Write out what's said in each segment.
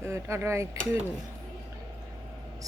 เกิดอะไรขึ้น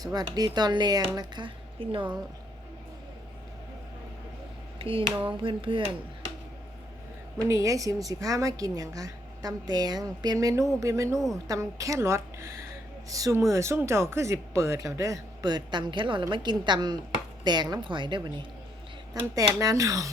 สวัสดีตอนแรงนะคะ พี่น้อง พี่น้องเพื่อนเพื่อนมันนี้ยายสิมสิพามากินอย่างคะตำแตงเปลี่ยนเมนูเปลี่ยนเมนูตำแครอทซูมือซุ่มเจ้าคือสิเปิดแล้วเด้อเปิดตำแครอทแล้วมากินตำแตงน้ำข่อยเด้อบัดนี้ตำแตงหน้าหนอง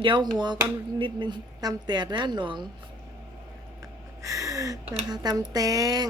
เดี๋ยวหัวก่อนนิดนึงตำแตงหน้าหนอง นะคะตำแตง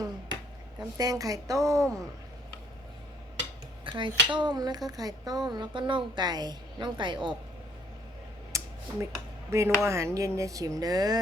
ตำแตงไข่ต้ม ไข่ต้มนะคะ ไข่ต้มแล้วก็น่องไก่น่องไก่อบเมนูอาหารเย็นจะชิมเด้อ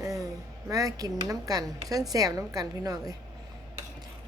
เออมากินน้ำกันเส้นแสบน้ำกันพี่น้องเอ้ย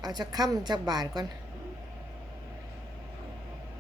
เอาจะค่ำจะบาทก่อน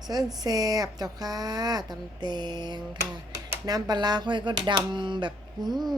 เส้นแสบเจ้าค่ะตำแตงค่ะ น้ำปลาค่อยก็ดำแบบ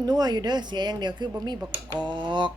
นัวอยู่เด้อเสียอย่างเดียวคือบ่มีบักกอก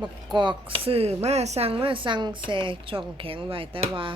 บกกอกซื้อมาสั่งมาสั่งแซ่ช่องแข็งไว้แต่ว่า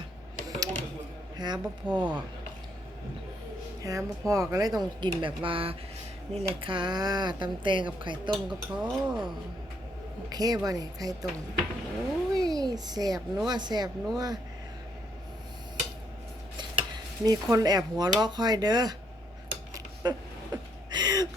หาบ่พอหาบ่พอก็เลยต้องกินแบบว่า นี่แหละค่ะตำแตงกับไข่ต้มก็พอโอเคบ่เนี่ยไข่ต้มโอ้ยแสบนัวแสบนัว มีคนแอบหัวลอกค่อยเด้อ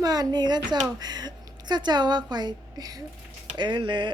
บ้านนี้ก็เจ้า ก็เจ้าว่าข่อยเออเลอะ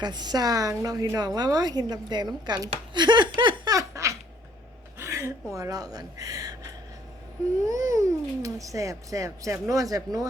กระสร้างเนาะพี่น้องมามากินลำแดงน้ำกัน หัวเราะกันแสบแสบแสบนัวแสบนัว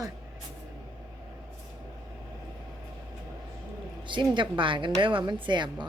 ซิมจากบาทกันเด้อว่ามันแสบบ่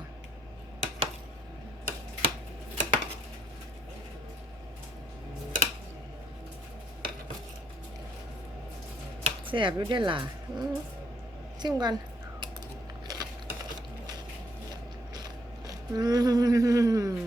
แซ่บอยู่เด้ล่ะอืมชิมกันอืม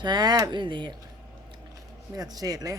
แซ่บอีหลีไม่อยากเศษเลย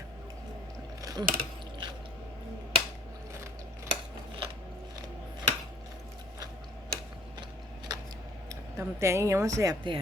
ตำแตงยังมันแซ่บเนี่ย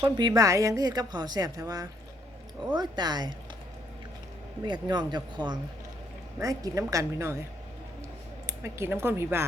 คนผีบ่ายยังก็เฮ็ดกับข้าวแซ่บแต่ว่า โอ้ยตาย ไม่อยากย่องจากของมากินน้ำกันพี่น้อยมากินน้ำก้นผีบ่า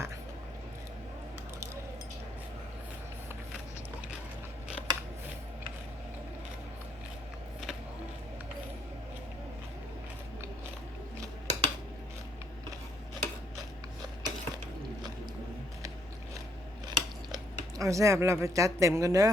เอาแซ่บเราไปจัดเต็มกันเด้อ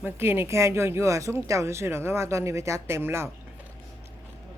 เมื่อกี้นี่แค่ยั่วๆซุ้มเจ้าซื่อๆหรอกแต่ว่าตอนนี้ไปจัดเต็มแล้ว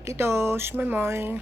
Και το σημαίνει.